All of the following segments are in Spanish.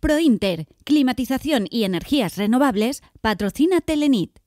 Prointer, climatización y energías renovables, patrocina Telenit.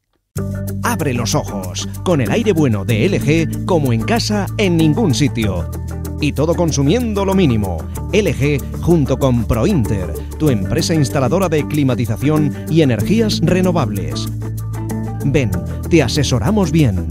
Abre los ojos, con el aire bueno de LG como en casa en ningún sitio. Y todo consumiendo lo mínimo. LG junto con Prointer, tu empresa instaladora de climatización y energías renovables. Ven, te asesoramos bien.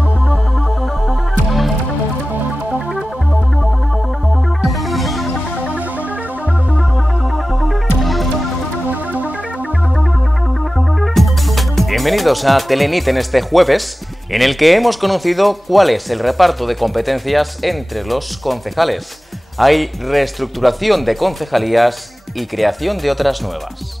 A Telenit en este jueves, en el que hemos conocido cuál es el reparto de competencias entre los concejales. Hay reestructuración de concejalías y creación de otras nuevas.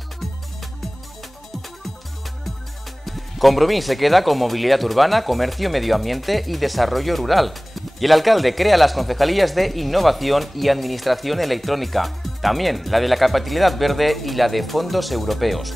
Compromís se queda con movilidad urbana, comercio, medio ambiente y desarrollo rural. Y el alcalde crea las concejalías de innovación y administración electrónica, también la de la capitalidad verde y la de fondos europeos.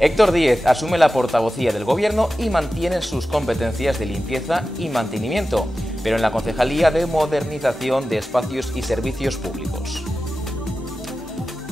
Héctor Díez asume la portavocía del Gobierno y mantiene sus competencias de limpieza y mantenimiento, pero en la Concejalía de Modernización de Espacios y Servicios Públicos.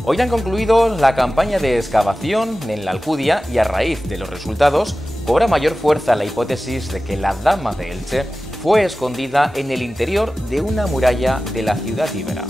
Hoy han concluido la campaña de excavación en la Alcudia y a raíz de los resultados cobra mayor fuerza la hipótesis de que la Dama de Elche fue escondida en el interior de una muralla de la ciudad ibera.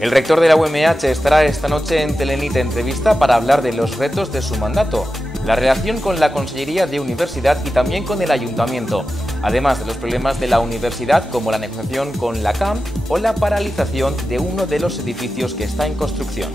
El rector de la UMH estará esta noche en Telenita Entrevista para hablar de los retos de su mandato, la relación con la Consellería de Universidad y también con el Ayuntamiento, además de los problemas de la universidad como la negociación con la CAM o la paralización de uno de los edificios que está en construcción.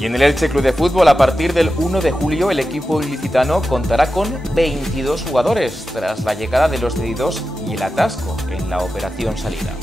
Y en el Elche Club de Fútbol, a partir del 1 de julio, el equipo ilicitano contará con 22 jugadores tras la llegada de los cedidos y el atasco en la operación salida.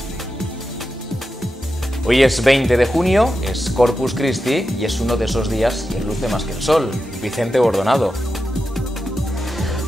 Hoy es 20 de junio, es Corpus Christi y es uno de esos días que luce más que el sol. Vicente Bordonado.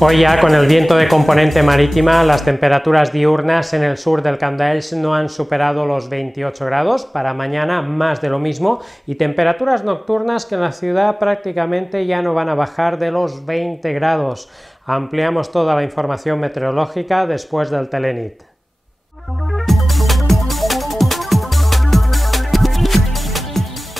Hoy ya con el viento de componente marítima, las temperaturas diurnas en el sur del Candaels no han superado los 28 grados, para mañana más de lo mismo, y temperaturas nocturnas que en la ciudad prácticamente ya no van a bajar de los 20 grados. Ampliamos toda la información meteorológica después del Telenit.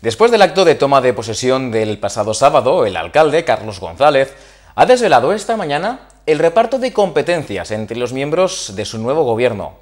Después del acto de toma de posesión del pasado sábado, el alcalde, Carlos González, ha desvelado esta mañana el reparto de competencias entre los miembros de su nuevo gobierno.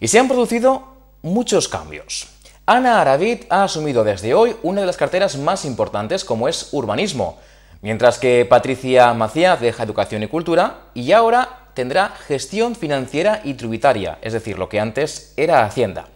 Y se han producido muchos cambios. Ana Aravid ha asumido desde hoy una de las carteras más importantes como es urbanismo, mientras que Patricia Macías deja educación y cultura y ahora tendrá gestión financiera y tributaria, es decir, lo que antes era Hacienda.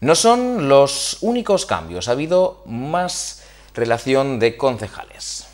No son los únicos cambios, ha habido más relación de concejales.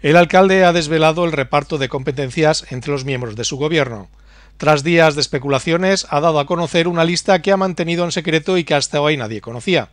El alcalde ha desvelado el reparto de competencias entre los miembros de su gobierno. Tras días de especulaciones, ha dado a conocer una lista que ha mantenido en secreto y que hasta hoy nadie conocía.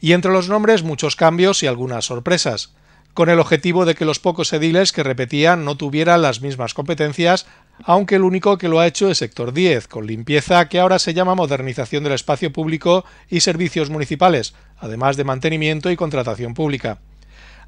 Y entre los nombres muchos cambios y algunas sorpresas con el objetivo de que los pocos ediles que repetían no tuvieran las mismas competencias, aunque el único que lo ha hecho es Sector 10, con limpieza que ahora se llama modernización del espacio público y servicios municipales, además de mantenimiento y contratación pública.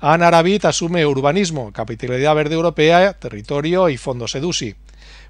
Ana Arabit asume urbanismo, capitalidad verde europea, territorio y fondos EDUSI,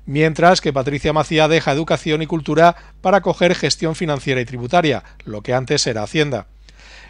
mientras que Patricia Macía deja educación y cultura para coger gestión financiera y tributaria, lo que antes era Hacienda.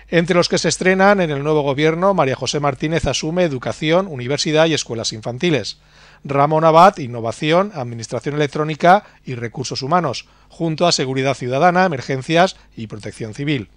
Entre los que se estrenan en el nuevo gobierno, María José Martínez asume Educación, Universidad y Escuelas Infantiles. Ramón Abad, Innovación, Administración Electrónica y Recursos Humanos, junto a Seguridad Ciudadana, Emergencias y Protección Civil.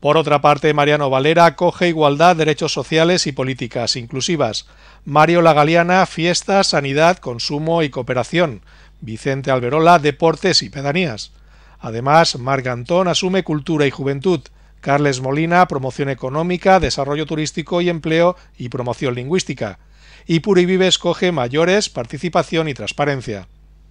Por otra parte, Mariano Valera coge Igualdad, Derechos Sociales y Políticas Inclusivas. Mario Lagaliana, Fiestas, Sanidad, Consumo y Cooperación. Vicente Alberola, Deportes y Pedanías. Además, Marc Antón asume Cultura y Juventud. Carles Molina, promoción económica, desarrollo turístico y empleo y promoción lingüística. Y Purivive escoge mayores, participación y transparencia.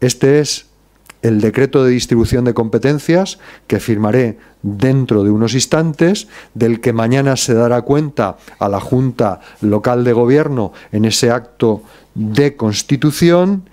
Este es el decreto de distribución de competencias que firmaré dentro de unos instantes, del que mañana se dará cuenta a la Junta Local de Gobierno en ese acto de constitución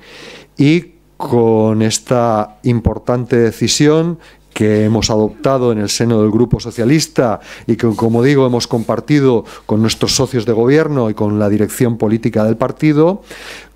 y con esta importante decisión que hemos adoptado en el seno del Grupo Socialista y que, como digo, hemos compartido con nuestros socios de gobierno y con la dirección política del partido,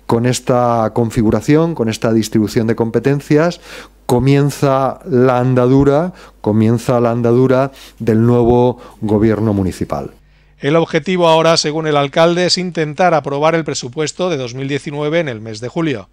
con esta configuración, con esta distribución de competencias, comienza la andadura, comienza la andadura del nuevo gobierno municipal. El objetivo ahora, según el alcalde, es intentar aprobar el presupuesto de 2019 en el mes de julio.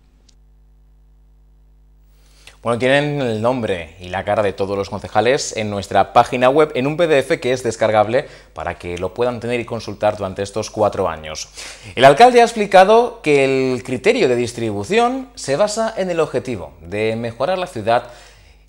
Bueno, tienen el nombre y la cara de todos los concejales en nuestra página web en un PDF que es descargable para que lo puedan tener y consultar durante estos cuatro años. El alcalde ha explicado que el criterio de distribución se basa en el objetivo de mejorar la ciudad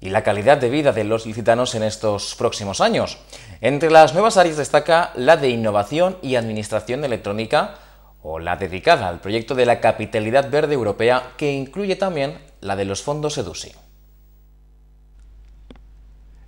y la calidad de vida de los licitanos en estos próximos años. Entre las nuevas áreas destaca la de innovación y administración electrónica o la dedicada al proyecto de la capitalidad verde europea que incluye también la de los fondos EDUSI.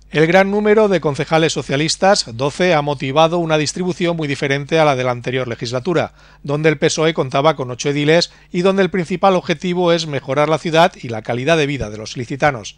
El gran número de concejales socialistas, 12, ha motivado una distribución muy diferente a la de la anterior legislatura, donde el PSOE contaba con ocho ediles y donde el principal objetivo es mejorar la ciudad y la calidad de vida de los licitanos.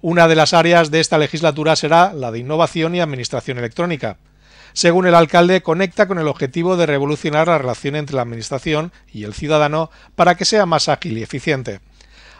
Una de las áreas de esta legislatura será la de innovación y administración electrónica. Según el alcalde, conecta con el objetivo de revolucionar la relación entre la Administración y el ciudadano para que sea más ágil y eficiente.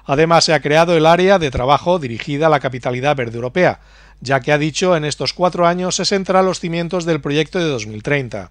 Además, se ha creado el área de trabajo dirigida a la capitalidad verde europea, ya que ha dicho en estos cuatro años se centra los cimientos del proyecto de 2030.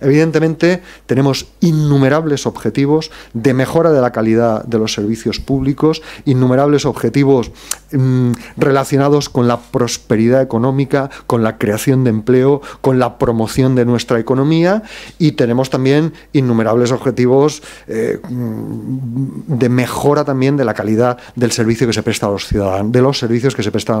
Evidentemente, tenemos innumerables objetivos de mejora de la calidad de los servicios públicos, innumerables objetivos mm, relacionados con la prosperidad económica, con la creación de empleo, con la promoción de nuestra economía y tenemos también innumerables objetivos eh, mm, de mejora también de la calidad del servicio que se presta a los ciudadanos, de los servicios que se prestan a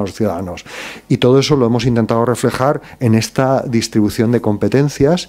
los ciudadanos. Y todo eso lo hemos intentado reflejar en esta distribución de competencias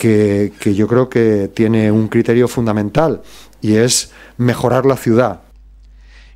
que, yo creo que tiene un criterio fundamental y es mejorar la ciudad,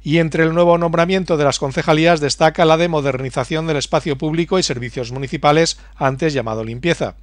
y entre el nuevo nombramiento de las concejalías destaca la de modernización del espacio público y servicios municipales, antes llamado limpieza.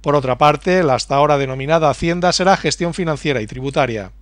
Por otra parte, la hasta ahora denominada Hacienda será gestión financiera y tributaria.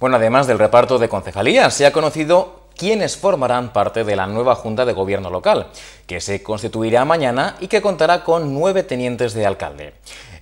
Bueno, además del reparto de concejalías, se ha conocido quienes formarán parte de la nueva Junta de Gobierno local, que se constituirá mañana y que contará con nueve tenientes de alcalde.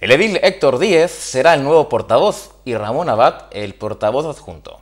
El edil Héctor Díez será el nuevo portavoz y Ramón Abad el portavoz adjunto.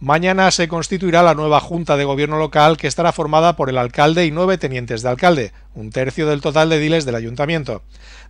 Mañana se constituirá la nueva Junta de Gobierno local que estará formada por el alcalde y nueve tenientes de alcalde, un tercio del total de ediles del ayuntamiento.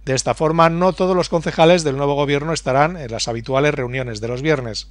De esta forma, no todos los concejales del nuevo gobierno estarán en las habituales reuniones de los viernes.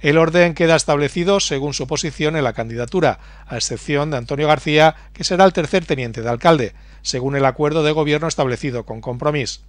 El orden queda establecido según su posición en la candidatura, a excepción de Antonio García, que será el tercer teniente de alcalde, según el acuerdo de gobierno establecido con Compromís.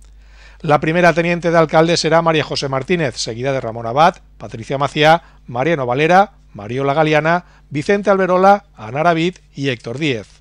La primera teniente de alcalde será María José Martínez, seguida de Ramón Abad, Patricia Maciá, Mariano Valera, Mariola Galiana, Vicente Alberola, Ana Aravid y Héctor Díez.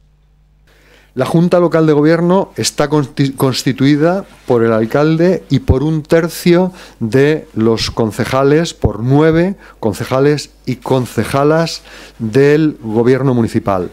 La Junta Local de Gobierno está constituida por el alcalde y por un tercio de los concejales, por nueve concejales y concejalas del Gobierno municipal.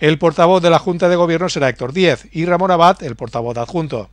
El portavoz de la Junta de Gobierno será Héctor Díez y Ramón Abad el portavoz adjunto.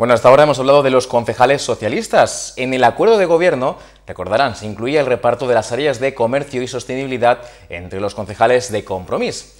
Bueno, hasta ahora hemos hablado de los concejales socialistas. En el acuerdo de gobierno, recordarán, se incluye el reparto de las áreas de comercio y sostenibilidad entre los concejales de Compromís.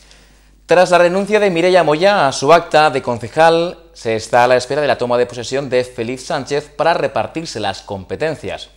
Tras la renuncia de Mireia Moya a su acta de concejal, se está a la espera de la toma de posesión de Feliz Sánchez para repartirse las competencias.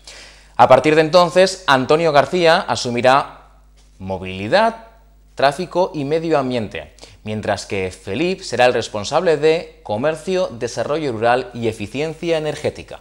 A partir de entonces, Antonio García asumirá movilidad, tráfico y medio ambiente mientras que Felipe será el responsable de Comercio, Desarrollo Rural y Eficiencia Energética.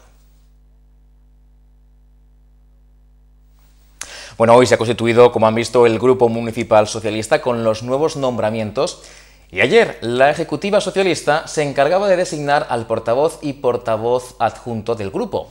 Bueno, hoy se ha constituido, como han visto, el Grupo Municipal Socialista con los nuevos nombramientos y ayer la Ejecutiva Socialista se encargaba de designar al portavoz y portavoz adjunto del grupo.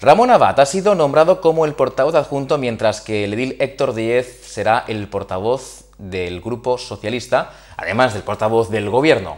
Ramón Abad ha sido nombrado como el portavoz adjunto mientras que el edil Héctor Díez será el portavoz del Grupo Socialista, además del portavoz del Gobierno.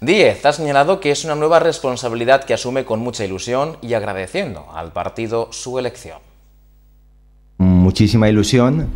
Díez ha señalado que es una nueva responsabilidad que asume con mucha ilusión y agradeciendo al partido su elección. Muchísima ilusión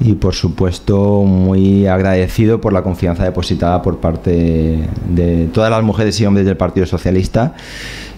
y por supuesto muy agradecido por la confianza depositada por parte de todas las mujeres y hombres del Partido Socialista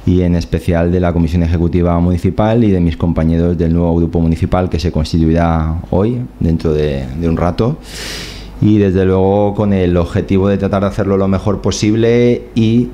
y en especial de la Comisión Ejecutiva Municipal y de mis compañeros del nuevo grupo municipal que se constituirá hoy, dentro de, un rato. Y desde luego con el objetivo de tratar de hacerlo lo mejor posible y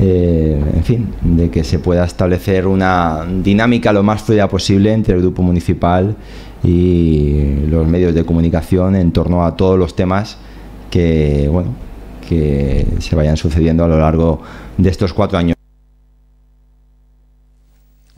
eh, en fin, de que se pueda establecer una dinámica lo más fluida posible entre el grupo municipal y los medios de comunicación en torno a todos los temas que, bueno, que se vayan sucediendo a lo largo de estos cuatro años.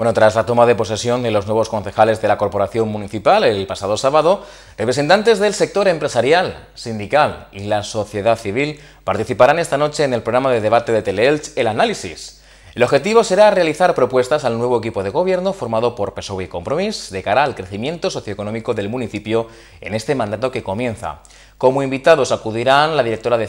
Bueno, tras la toma de posesión de los nuevos concejales de la Corporación Municipal el pasado sábado, representantes del sector empresarial, sindical y la sociedad civil participarán esta noche en el programa de debate de Teleelch El Análisis. El objetivo será realizar propuestas al nuevo equipo de gobierno formado por PSOE y Compromís de cara al crecimiento socioeconómico del municipio en este mandato que comienza. Como invitados acudirán la directora de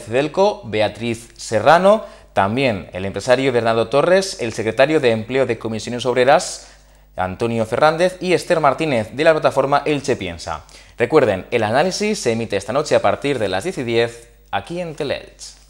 Cedelco, Beatriz Serrano, también el empresario Bernardo Torres, el secretario de Empleo de Comisiones Obreras, Antonio Fernández y Esther Martínez de la plataforma Elche Piensa. Recuerden, el análisis se emite esta noche a partir de las 10 y 10 aquí en Teleelch.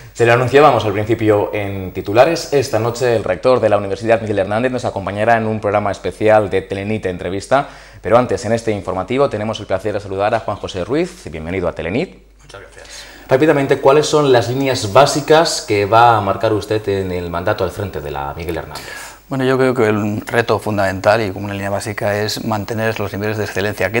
Se lo anunciábamos al principio en titulares. Esta noche el rector de la Universidad Miguel Hernández nos acompañará en un programa especial de Telenit Entrevista. Pero antes, en este informativo, tenemos el placer de saludar a Juan José Ruiz. Bienvenido a Telenit. Muchas gracias. Rápidamente, ¿cuáles son las líneas básicas que va a marcar usted en el mandato al frente de la Miguel Hernández? Bueno, yo creo que el reto fundamental y como una línea básica es mantener los niveles de excelencia que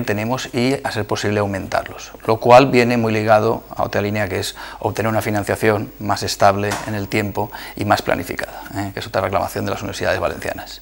tenemos y, a ser posible, aumentarlos, lo cual viene muy ligado a otra línea que es obtener una financiación más estable en el tiempo y más planificada, ¿eh? que es otra reclamación de las universidades valencianas.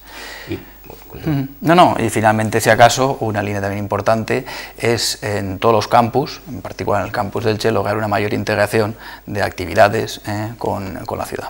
No, no, y finalmente, si acaso, una línea también importante es en todos los campus, en particular en el campus del Che, lograr una mayor integración de actividades ¿eh? con la ciudad.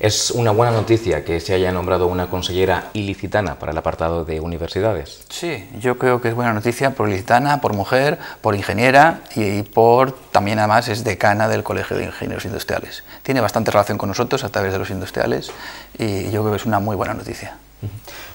Es una buena noticia que se haya nombrado una consellera ilicitana para el apartado de universidades. Sí, yo creo que es buena noticia por ilicitana, por mujer, por ingeniera y por también además es decana del Colegio de Ingenieros Industriales. Tiene bastante relación con nosotros a través de los industriales y yo creo que es una muy buena noticia.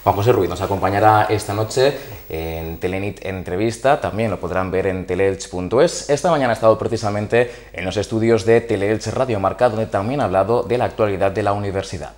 Juan José Ruiz nos acompañará esta noche en Telenit Entrevista, también lo podrán ver en teleelch.es. Esta mañana ha estado precisamente en los estudios de Teleelch Radio Marca, donde también ha hablado de la actualidad de la universidad.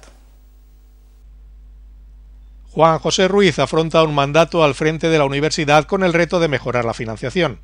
Juan José Ruiz afronta un mandato al frente de la universidad con el reto de mejorar la financiación.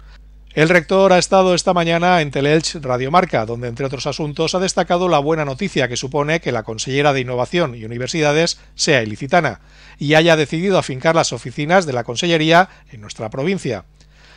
El rector ha estado esta mañana en Teleelch Radio Marca, donde entre otros asuntos ha destacado la buena noticia que supone que la consellera de Innovación y Universidades sea ilicitana y haya decidido afincar las oficinas de la consellería en nuestra provincia.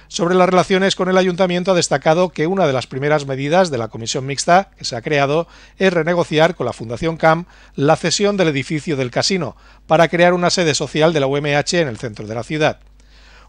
Sobre las relaciones con el ayuntamiento ha destacado que una de las primeras medidas de la comisión mixta que se ha creado es renegociar con la Fundación CAM la cesión del edificio del casino para crear una sede social de la UMH en el centro de la ciudad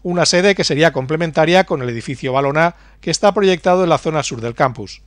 una sede que sería complementaria con el edificio Balona que está proyectado en la zona sur del campus.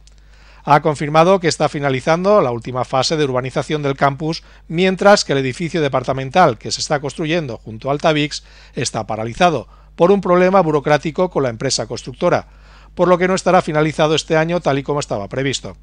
Ha confirmado que está finalizando la última fase de urbanización del campus, mientras que el edificio departamental que se está construyendo junto a Altavix está paralizado por un problema burocrático con la empresa constructora, por lo que no estará finalizado este año tal y como estaba previsto.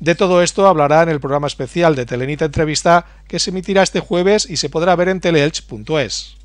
De todo esto hablará en el programa especial de Telenita Entrevista que se emitirá este jueves y se podrá ver en teleelch.es.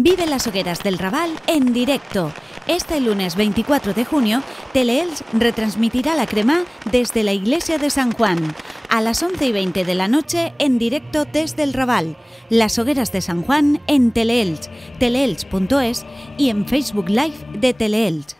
Vive las hogueras del Raval en directo. Este lunes 24 de junio, Teleels retransmitirá la crema desde la iglesia de San Juan. A las 11 y 20 de la noche, en directo desde el Raval. Las hogueras de San Juan en Teleels, teleels.es y en Facebook Live de Teleels.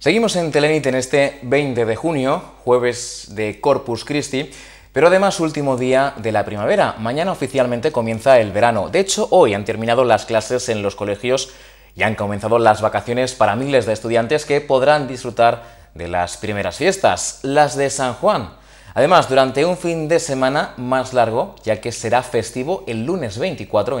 Seguimos en Telenit en este 20 de junio, jueves de Corpus Christi, pero además último día de la primavera. Mañana oficialmente comienza el verano. De hecho, hoy han terminado las clases en los colegios y han comenzado las vacaciones para miles de estudiantes que podrán disfrutar de las primeras fiestas, las de San Juan. Además, durante un fin de semana más largo, ya que será festivo el lunes 24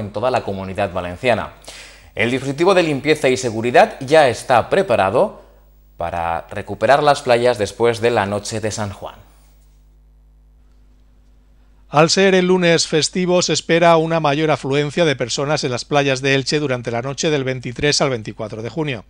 en toda la comunidad valenciana. El dispositivo de limpieza y seguridad ya está preparado para recuperar las playas después de la noche de San Juan. Al ser el lunes festivo, se espera una mayor afluencia de personas en las playas de Elche durante la noche del 23 al 24 de junio.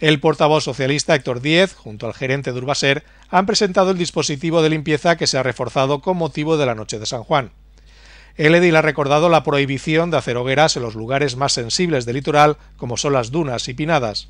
El portavoz socialista Héctor Díez, junto al gerente de Urbaser, han presentado el dispositivo de limpieza que se ha reforzado con motivo de la noche de San Juan. El edil ha recordado la prohibición de hacer hogueras en los lugares más sensibles del litoral, como son las dunas y pinadas.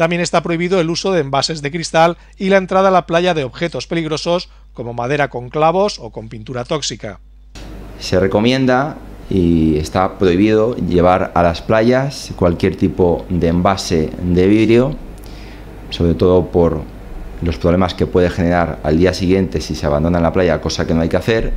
También está prohibido el uso de envases de cristal y la entrada a la playa de objetos peligrosos como madera con clavos o con pintura tóxica se recomienda y está prohibido llevar a las playas cualquier tipo de envase de vidrio, sobre todo por los problemas que puede generar al día siguiente si se abandona en la playa, cosa que no hay que hacer.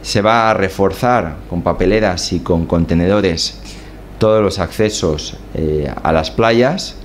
Se va a reforzar con papeleras y con contenedores todos los accesos eh, a las playas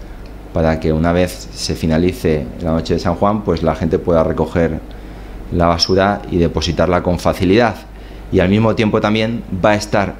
para que una vez se finalice la noche de San Juan, pues la gente pueda recoger la basura y depositarla con facilidad y al mismo tiempo también va a estar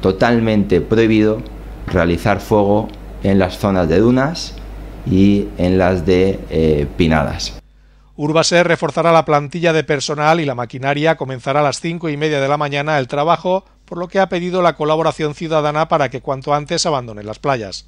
totalmente prohibido realizar fuego en las zonas de dunas y en las de eh, pinadas. Urbaser reforzará la plantilla de personal y la maquinaria comenzará a las cinco y media de la mañana el trabajo, por lo que ha pedido la colaboración ciudadana para que cuanto antes abandonen las playas.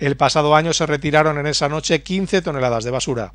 El pasado año se retiraron en esa noche 15 toneladas de basura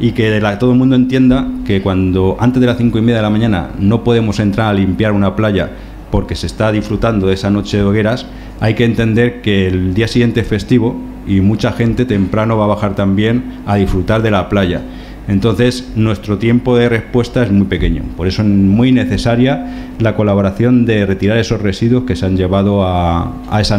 y que todo el mundo entienda que cuando antes de las cinco y media de la mañana no podemos entrar a limpiar una playa porque se está disfrutando de esa noche de hogueras, hay que entender que el día siguiente es festivo y mucha gente temprano va a bajar también a disfrutar de la playa. Entonces, nuestro tiempo de respuesta es muy pequeño. Por eso es muy necesaria la colaboración de retirar esos residuos que se han llevado a, esa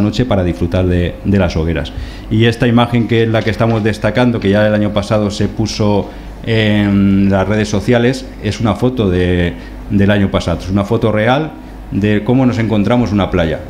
noche para disfrutar de, las hogueras. Y esta imagen que es la que estamos destacando, que ya el año pasado se puso en las redes sociales, es una foto del año pasado. Es una foto real de cómo nos encontramos una playa.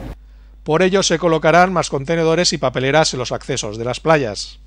Por ello se colocarán más contenedores y papeleras en los accesos de las playas.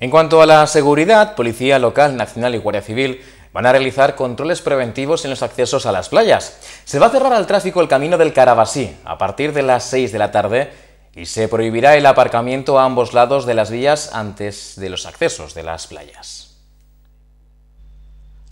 En cuanto a la seguridad, Policía Local, Nacional y Guardia Civil van a realizar controles preventivos en los accesos a las playas. Se va a cerrar al tráfico el camino del Carabasí a partir de las 6 de la tarde y se prohibirá el aparcamiento a ambos lados de las vías antes de los accesos de las playas.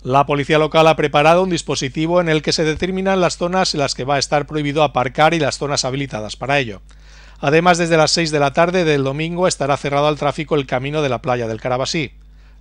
La policía local ha preparado un dispositivo en el que se determinan las zonas en las que va a estar prohibido aparcar y las zonas habilitadas para ello. Además, desde las 6 de la tarde del domingo estará cerrado al tráfico el camino de la playa del Carabasí.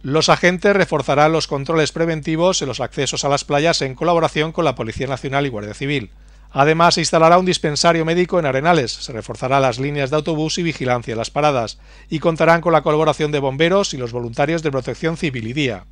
Los agentes reforzarán los controles preventivos en los accesos a las playas en colaboración con la Policía Nacional y Guardia Civil. Además, se instalará un dispensario médico en Arenales, se reforzará las líneas de autobús y vigilancia en las paradas, y contarán con la colaboración de bomberos y los voluntarios de protección civil y día.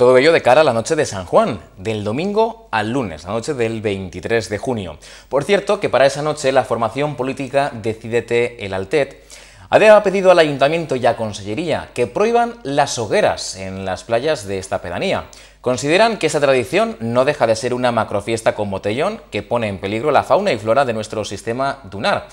Todo ello de cara a la noche de San Juan, del domingo al lunes, la noche del 23 de junio. Por cierto, que para esa noche la formación política Decídete el Altet ha pedido al Ayuntamiento y a Consellería que prohíban las hogueras en las playas de esta pedanía. Consideran que esa tradición no deja de ser una macrofiesta con botellón que pone en peligro la fauna y flora de nuestro sistema dunar,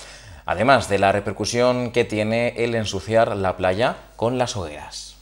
además de la repercusión que tiene el ensuciar la playa con las hogueras.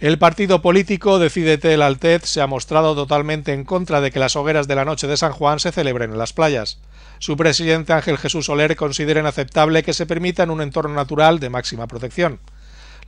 El partido político Decídete el Altez se ha mostrado totalmente en contra de que las hogueras de la noche de San Juan se celebren en las playas. Su presidente Ángel Jesús Soler considera inaceptable que se permita en un entorno natural de máxima protección.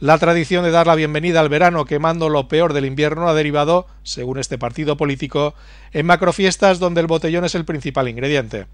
La tradición de dar la bienvenida al verano quemando lo peor del invierno ha derivado, según este partido político, en macrofiestas donde el botellón es el principal ingrediente.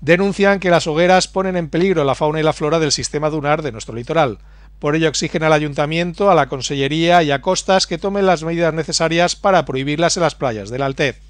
Denuncian que las hogueras ponen en peligro la fauna y la flora del sistema dunar de nuestro litoral. Por ello exigen al ayuntamiento, a la consellería y a Costas que tomen las medidas necesarias para prohibirlas en las playas del Altez.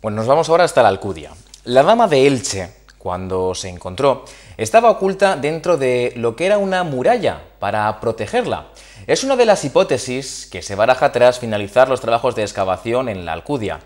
Bueno, nos vamos ahora hasta la Alcudia. La dama de Elche, cuando se encontró, estaba oculta dentro de lo que era una muralla para protegerla. Es una de las hipótesis que se baraja tras finalizar los trabajos de excavación en la Alcudia.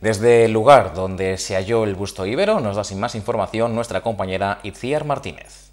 Desde el lugar donde se halló el busto íbero nos da sin más información nuestra compañera Itziar Martínez.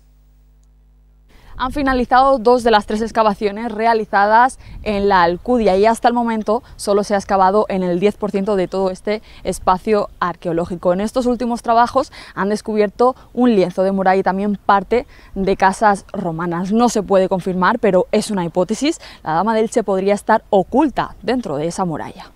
Han finalizado dos de las tres excavaciones realizadas en la Alcudia y hasta el momento solo se ha excavado en el 10% de todo este espacio arqueológico. En estos últimos trabajos han descubierto un lienzo de muralla y también parte de casas romanas. No se puede confirmar, pero es una hipótesis. La Dama del Che podría estar oculta dentro de esa muralla.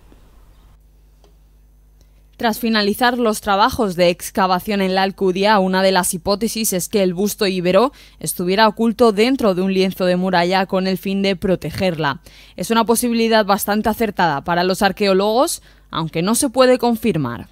Tras finalizar los trabajos de excavación en la Alcudia, una de las hipótesis es que el busto íbero estuviera oculto dentro de un lienzo de muralla con el fin de protegerla. Es una posibilidad bastante acertada para los arqueólogos, aunque no se puede confirmar.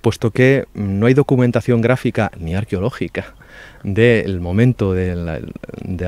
Puesto que no hay documentación gráfica ni arqueológica del momento de la,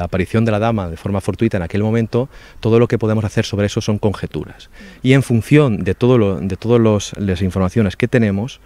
aparición de la dama de forma fortuita en aquel momento, todo lo que podemos hacer sobre eso son conjeturas. Y en función de, todo de todas las informaciones que tenemos,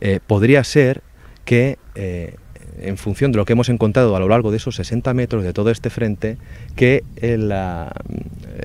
eh, podría ser que, eh, en función de lo que hemos encontrado a lo largo de esos 60 metros de todo este frente, que el,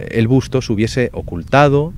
el busto se hubiese ocultado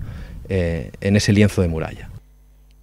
eh, en ese lienzo de muralla.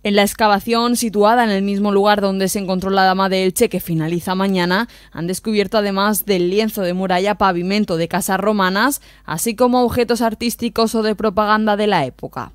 En la excavación situada en el mismo lugar donde se encontró la dama de Elche, que finaliza mañana, han descubierto además del lienzo de muralla pavimento de casas romanas, así como objetos artísticos o de propaganda de la época.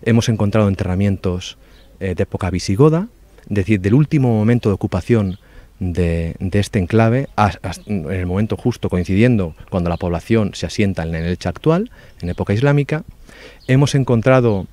Hemos encontrado enterramientos eh, de época visigoda, es decir, del último momento de ocupación de, este enclave, en el momento justo coincidiendo cuando la población se asienta en el Elche actual, en época islámica. Hemos encontrado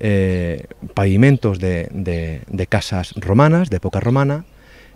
eh, pavimentos de, casas romanas, de época romana.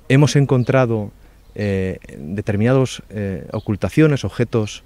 Hemos encontrado eh, determinadas eh, ocultaciones, objetos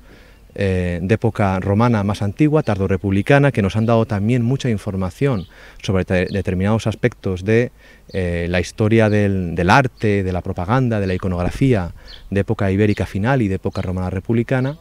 de época romana más antigua, tardo-republicana, que nos han dado también mucha información sobre determinados aspectos de la historia del, arte, de la propaganda, de la iconografía de época ibérica final y de época romana republicana.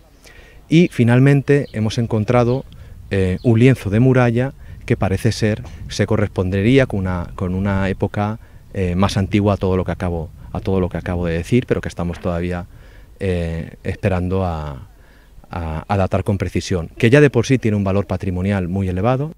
Y finalmente hemos encontrado un lienzo de muralla que parece ser se correspondería con una, con una época eh, más antigua a todo lo que acabo a todo lo que acabo de decir, pero que estamos todavía eh, esperando a, a datar con precisión, que ya de por sí tiene un valor patrimonial muy elevado.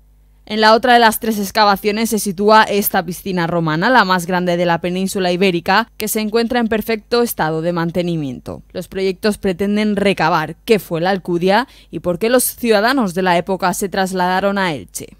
En la otra de las tres excavaciones se sitúa esta piscina romana, la más grande de la península ibérica, que se encuentra en perfecto estado de mantenimiento. Los proyectos pretenden recabar qué fue la Alcudia y por qué los ciudadanos de la época se trasladaron a Elche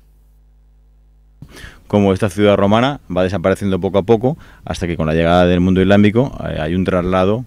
como esta ciudad romana va desapareciendo poco a poco hasta que con la llegada del mundo islámico eh, hay un traslado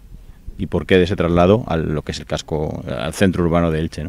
y por qué de ese traslado a lo que es el casco, al centro urbano de Elche.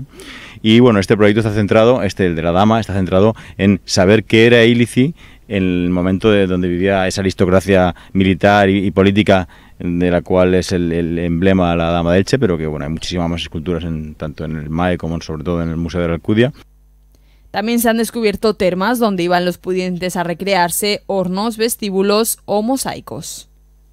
Y bueno, este proyecto está centrado, este el de la dama, está centrado en saber qué era Ilici en el momento de donde vivía esa aristocracia militar y, política de la cual es el, emblema la dama de Elche, pero que bueno, hay muchísimas más esculturas en, tanto en el MAE como sobre todo en el Museo de la Alcudia. También se han descubierto termas donde iban los pudientes a recrearse, hornos, vestíbulos o mosaicos.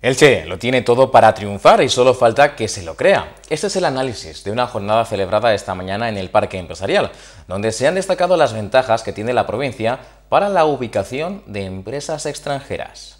Elche lo tiene todo para triunfar y solo falta que se lo crea. Este es el análisis de una jornada celebrada esta mañana en el Parque Empresarial, donde se han destacado las ventajas que tiene la provincia para la ubicación de empresas extranjeras.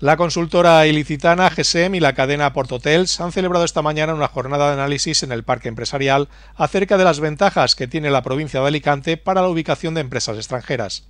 La consultora ilicitana GESEM y la cadena Portotels han celebrado esta mañana una jornada de análisis en el parque empresarial acerca de las ventajas que tiene la provincia de Alicante para la ubicación de empresas extranjeras.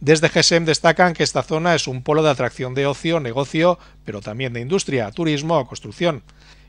Desde GESEM destacan que esta zona es un polo de atracción de ocio, negocio, pero también de industria, turismo o construcción.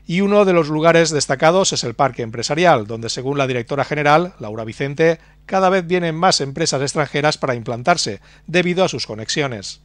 Y uno de los lugares destacados es el parque empresarial, donde según la directora general, Laura Vicente, cada vez vienen más empresas extranjeras para implantarse, debido a sus conexiones.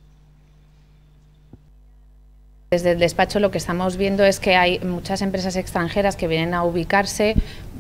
Desde el despacho lo que estamos viendo es que hay muchas empresas extranjeras que vienen a ubicarse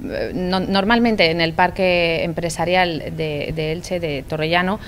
eh, normalmente en el parque empresarial de, Elche, de Torrellano,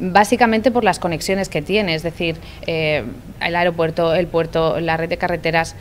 básicamente por las conexiones que tiene, es decir, eh, el aeropuerto, el puerto, la red de carreteras.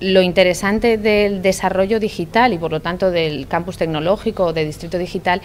Lo interesante del desarrollo digital y por lo tanto del campus tecnológico de distrito digital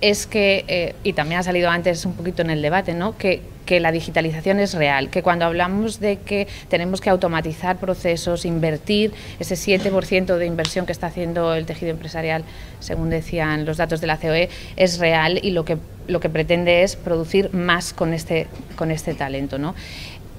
es que, eh, y también ha salido antes un poquito en el debate, ¿no? que, que la digitalización es real, que cuando hablamos de que tenemos que automatizar procesos, invertir ese 7% de inversión que está haciendo el tejido empresarial, según decían los datos de la COE, es real y lo que, lo que pretende es producir más con este, con este talento. ¿no?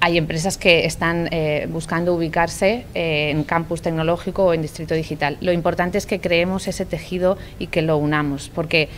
hay empresas que están eh, buscando ubicarse eh, en campus tecnológico o en distrito digital. Lo importante es que creemos ese tejido y que lo unamos, porque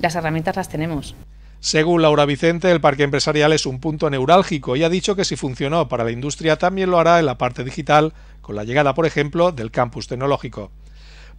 las herramientas las tenemos. Según Laura Vicente, el parque empresarial es un punto neurálgico y ha dicho que si funcionó para la industria también lo hará en la parte digital, con la llegada, por ejemplo, del campus tecnológico.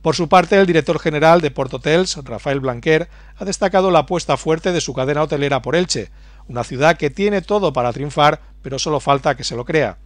Por su parte, el director general de Port Hotels, Rafael Blanquer, ha destacado la apuesta fuerte de su cadena hotelera por Elche, una ciudad que tiene todo para triunfar, pero solo falta que se lo crea.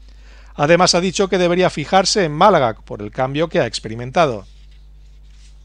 Además ha dicho que debería fijarse en Málaga por el cambio que ha experimentado.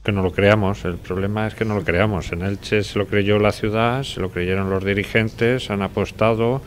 Que no lo creamos, el problema es que no lo creamos. En Elche se lo creyó la ciudad, se lo creyeron los dirigentes, han apostado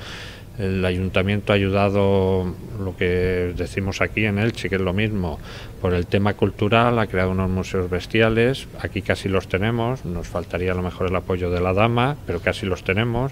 el ayuntamiento ha ayudado, lo que decimos aquí en Elche, que es lo mismo, por el tema cultural, ha creado unos museos bestiales, aquí casi los tenemos, nos faltaría a lo mejor el apoyo de la dama, pero casi los tenemos,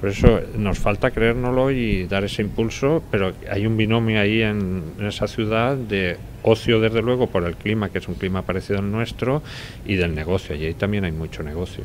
por eso nos falta creérnoslo y dar ese impulso, pero hay un binomio ahí en, en esa ciudad de ocio desde luego por el clima, que es un clima parecido al nuestro, y del negocio, y ahí también hay mucho negocio.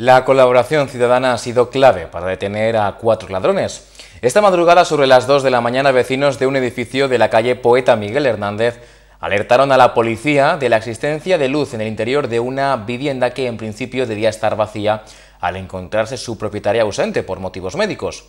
La colaboración ciudadana ha sido clave para detener a cuatro ladrones. Esta madrugada, sobre las 2 de la mañana, vecinos de un edificio de la calle Poeta Miguel Hernández alertaron a la policía de la existencia de luz en el interior de una vivienda que en principio debía estar vacía al encontrarse su propietaria ausente por motivos médicos.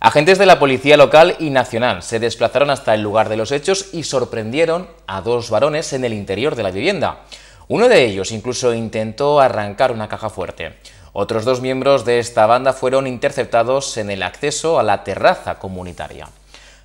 Agentes de la policía local y nacional se desplazaron hasta el lugar de los hechos y sorprendieron a dos varones en el interior de la vivienda. Uno de ellos incluso intentó arrancar una caja fuerte. Otros dos miembros de esta banda fueron interceptados en el acceso a la terraza comunitaria.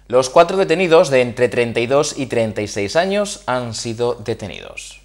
Los cuatro detenidos de entre 32 y 36 años han sido detenidos.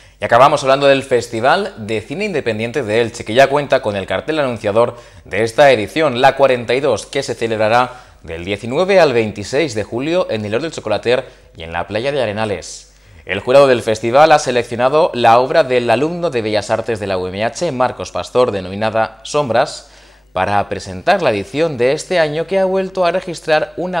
Y acabamos hablando del Festival de Cine Independiente de Elche, que ya cuenta con el cartel anunciador de esta edición, la 42, que se celebrará del 19 al 26 de julio en el Oro del Chocolater y en la playa de Arenales. El jurado del festival ha seleccionado la obra del alumno de Bellas Artes de la UMH, Marcos Pastor, denominada Sombras, para presentar la edición de este año que ha vuelto a registrar una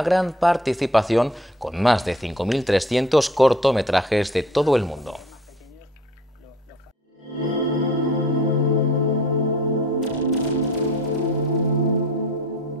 gran participación con más de 5.300 cortometrajes de todo el mundo.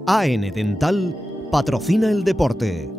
AN Dental patrocina el deporte.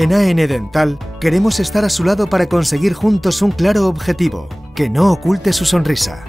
En AN Dental queremos estar a su lado para conseguir juntos un claro objetivo, que no oculte su sonrisa.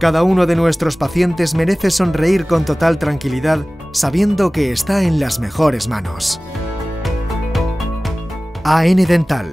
Cada uno de nuestros pacientes merece sonreír con total tranquilidad sabiendo que está en las mejores manos. AN Dental.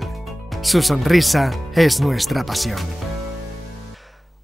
Su sonrisa es nuestra pasión.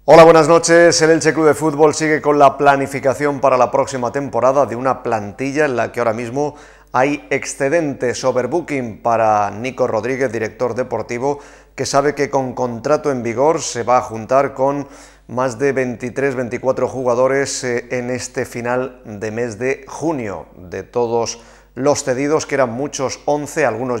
Hola, buenas noches. El Elche Club de Fútbol sigue con la planificación para la próxima temporada de una plantilla en la que ahora mismo hay excedentes overbooking para Nico Rodríguez, director deportivo, que sabe que con contrato en vigor se va a juntar con más de 23-24 jugadores eh, en este final de mes de junio. De todos los cedidos, que eran muchos, 11, algunos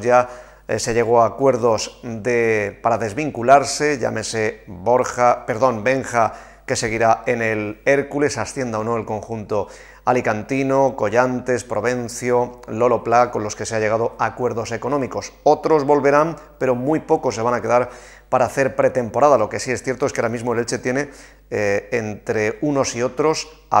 ya eh, se llegó a acuerdos de, para desvincularse, llámese Borja, perdón, Benja, que seguirá en el Hércules, ascienda o no el conjunto Alicantino, Collantes, Provencio, Lolo Pla, con los que se ha llegado a acuerdos económicos. Otros volverán, pero muy pocos se van a quedar para hacer pretemporada. Lo que sí es cierto es que ahora mismo el Elche tiene eh, entre unos y otros a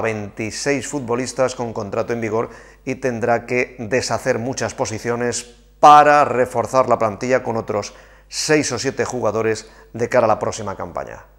26 futbolistas con contrato en vigor y tendrá que deshacer muchas posiciones para reforzar la plantilla con otros 6 o 7 jugadores de cara a la próxima campaña.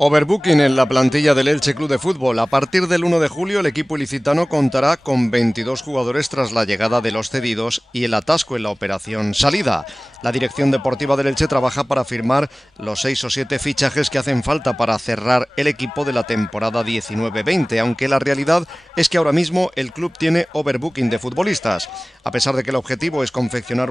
Overbooking en la plantilla del Elche Club de Fútbol. A partir del 1 de julio el equipo ilicitano contará con 22 jugadores tras la llegada de los cedidos y el atasco en la operación salida. La dirección deportiva del Elche trabaja para firmar los 6 o 7 fichajes que hacen falta para cerrar el equipo de la temporada 19-20, aunque la realidad es que ahora mismo el club tiene overbooking de futbolistas. A pesar de que el objetivo es confeccionar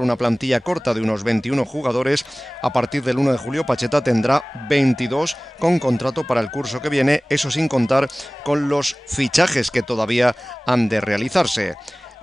una plantilla corta de unos 21 jugadores, a partir del 1 de julio Pacheta tendrá 22 con contrato para el curso que viene, eso sin contar con los fichajes que todavía han de realizarse.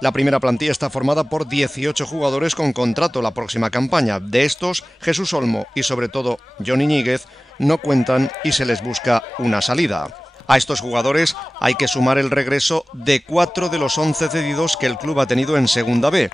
La primera plantilla está formada por 18 jugadores con contrato la próxima campaña. De estos, Jesús Olmo y sobre todo Johnny Ñíguez no cuentan y se les busca una salida. A estos jugadores hay que sumar el regreso de cuatro de los once cedidos que el club ha tenido en Segunda B.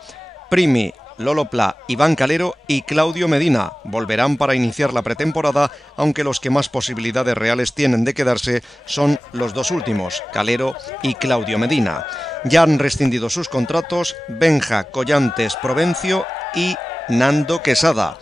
Primi, Lolo Pla, Iván Calero y Claudio Medina volverán para iniciar la pretemporada, aunque los que más posibilidades reales tienen de quedarse son los dos últimos, Calero y Claudio Medina. Ya han rescindido sus contratos Benja, Collantes, Provencio y Nando Quesada.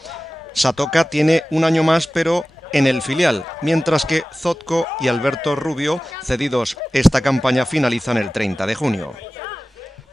Satoca tiene un año más, pero en el filial, mientras que Zotko y Alberto Rubio, cedidos esta campaña, finalizan el 30 de junio.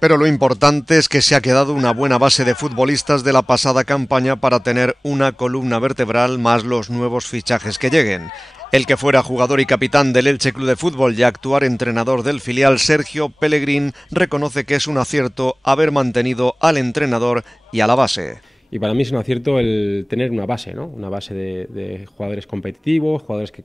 Pero lo importante es que se ha quedado una buena base de futbolistas de la pasada campaña para tener una columna vertebral más los nuevos fichajes que lleguen. El que fuera jugador y capitán del Elche Club de Fútbol y actuar entrenador del filial Sergio Pellegrín reconoce que es un acierto haber mantenido al entrenador y a la base. Y para mí es un acierto el tener una base, ¿no? Una base de, de jugadores competitivos, jugadores que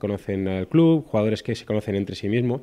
conocen al club, jugadores que se conocen entre sí mismos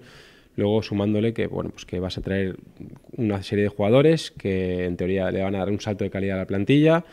Luego sumándole que bueno, pues que vas a traer una serie de jugadores que en teoría le van a dar un salto de calidad a la plantilla,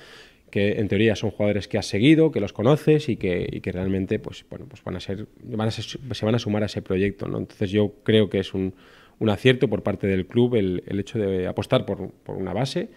que en teoría son jugadores que has seguido, que los conoces y que, y que realmente pues, bueno, pues van a ser, van a se van a sumar a ese proyecto. ¿no? Entonces yo creo que es un, un acierto por parte del club el, el hecho de apostar por, por, una base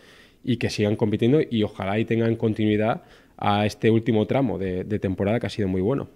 y que sigan compitiendo y ojalá y tengan continuidad a este último tramo de, de temporada que ha sido muy bueno.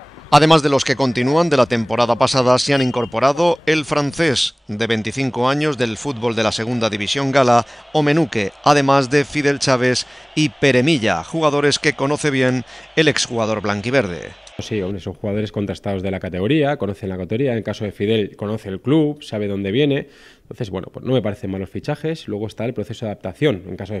Además de los que continúan de la temporada pasada, se han incorporado el francés de 25 años del fútbol de la segunda división gala, Omenuque, además de Fidel Chávez y Peremilla, jugadores que conoce bien el exjugador blanquiverde. Sí, son jugadores contrastados de la categoría, conocen la categoría. En caso de Fidel, conoce el club, sabe dónde viene. Entonces, bueno, pues no me parecen malos fichajes. Luego está el proceso de adaptación. En el caso de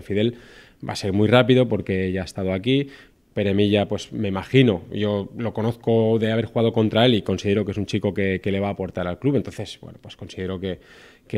Fidel, va a ser muy rápido porque ya ha estado aquí. Peremilla, pues me imagino, yo lo conozco de haber jugado contra él y considero que es un chico que, le va a aportar al club, entonces, bueno, pues considero que,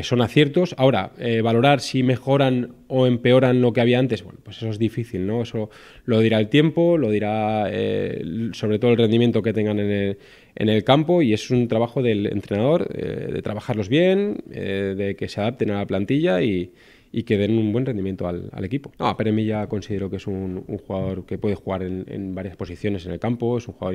son aciertos. Ahora, eh, valorar si mejoran o empeoran lo que había antes, bueno, pues eso es difícil, ¿no? Eso lo dirá el tiempo, lo dirá eh, sobre todo el rendimiento que tengan en el, campo y es un trabajo del entrenador, eh, de trabajarlos bien, de que se adapten a la plantilla y y que den un buen rendimiento al, al equipo. No, Peremilla considero que es un, un jugador que puede jugar en, en, varias posiciones en el campo, es un jugador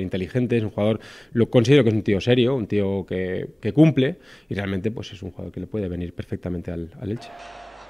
inteligente, es un jugador, lo considero que es un tío serio, un tío que, que cumple y realmente pues es un jugador que le puede venir perfectamente al, al Elche.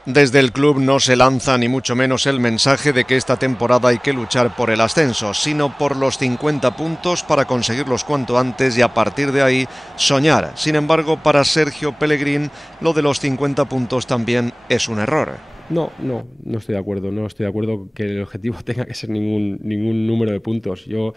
Desde el club no se lanza ni mucho menos el mensaje de que esta temporada hay que luchar por el ascenso, sino por los 50 puntos para conseguirlos cuanto antes y a partir de ahí soñar. Sin embargo, para Sergio Pellegrín, lo de los 50 puntos también es un error. No, no, no estoy de acuerdo. No estoy de acuerdo que el objetivo tenga que ser ningún, ningún número de puntos. Yo,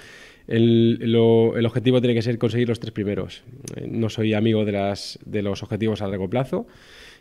el, lo, el objetivo tiene que ser conseguir los tres primeros. No soy amigo de, las, de los objetivos a largo plazo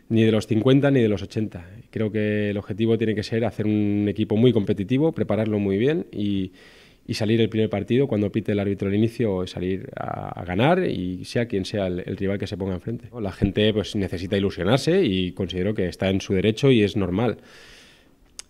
ni de los 50 ni de los 80. Creo que el objetivo tiene que ser hacer un equipo muy competitivo, prepararlo muy bien y, y salir el primer partido cuando pite el árbitro al inicio, salir a, a ganar y sea quien sea el, el, rival que se ponga enfrente. La gente pues necesita ilusionarse y considero que está en su derecho y es normal.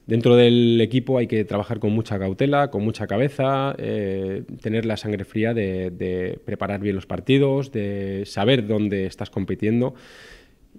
Dentro del equipo hay que trabajar con mucha cautela, con mucha cabeza, eh, tener la sangre fría de, de preparar bien los partidos, de saber dónde estás compitiendo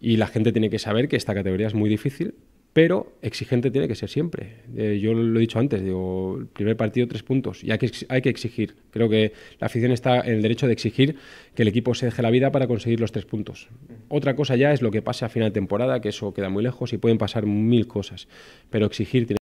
y la gente tiene que saber que esta categoría es muy difícil, pero exigente tiene que ser siempre. Eh, yo lo he dicho antes, digo, el primer partido tres puntos y hay que, hay que exigir. Creo que la afición está en el derecho de exigir que el equipo se deje la vida para conseguir los tres puntos. Otra cosa ya es lo que pase a final de temporada, que eso queda muy lejos y pueden pasar mil cosas, pero exigir tiene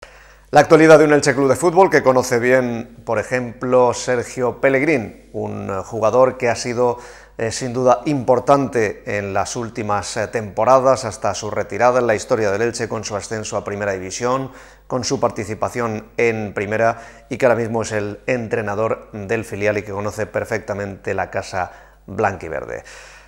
la actualidad de un Elche Club de Fútbol que conoce bien, por ejemplo, Sergio Pellegrín, un jugador que ha sido eh, sin duda importante en las últimas eh, temporadas hasta su retirada en la historia del Elche con su ascenso a Primera División, con su participación en Primera y que ahora mismo es el entrenador del filial y que conoce perfectamente la casa blanquiverde.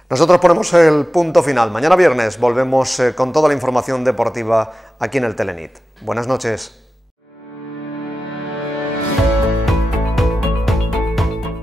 Nosotros ponemos el punto final. Mañana viernes volvemos eh, con toda la información deportiva aquí en el Telenit. Buenas noches.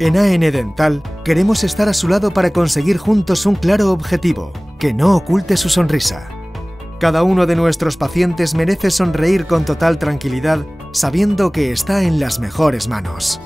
En AN Dental queremos estar a su lado para conseguir juntos un claro objetivo, que no oculte su sonrisa. Cada uno de nuestros pacientes merece sonreír con total tranquilidad sabiendo que está en las mejores manos.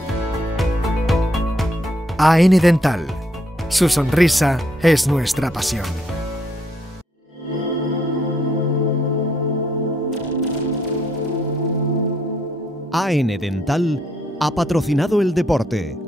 AN Dental. Su sonrisa es nuestra pasión. AN Dental ha patrocinado el deporte.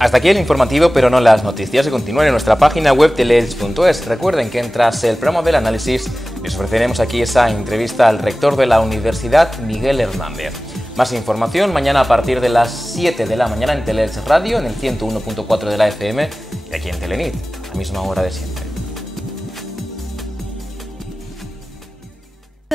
Hasta aquí el informativo, pero no las noticias que continúan en nuestra página web teleelch.es. Recuerden que tras el programa del análisis les ofreceremos aquí esa entrevista al rector de la Universidad, Miguel Hernández. Más información mañana a partir de las 7 de la mañana en Teleelch Radio, en el 101.4 de la FM y aquí en Telenit, a la misma hora de siempre.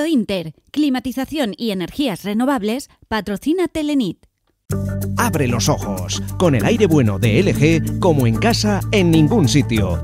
Inter, climatización y energías renovables, patrocina Telenit. Abre los ojos, con el aire bueno de LG como en casa en ningún sitio.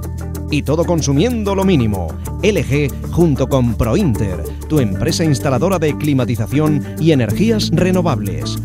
Y todo consumiendo lo mínimo. LG junto con ProInter, tu empresa instaladora de climatización y energías renovables.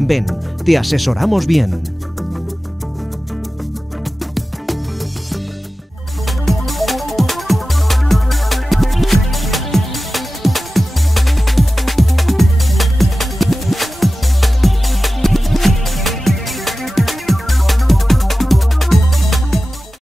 Ven, te asesoramos bien.